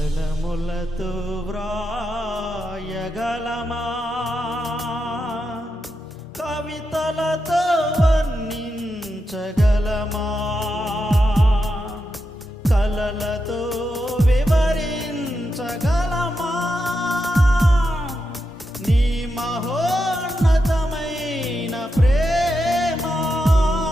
ఫలములతో వ్రాయగలమా?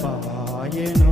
ప్రభాయను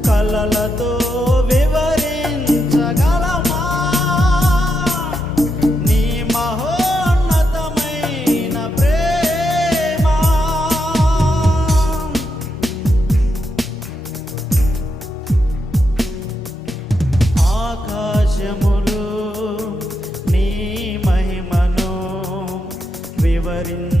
Kaderin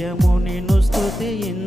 నిత్యము నిన్ను స్థుతించుచున్నవి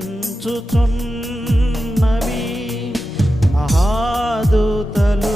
మహాదూతలు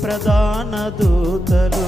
ప్రధాన దూతలు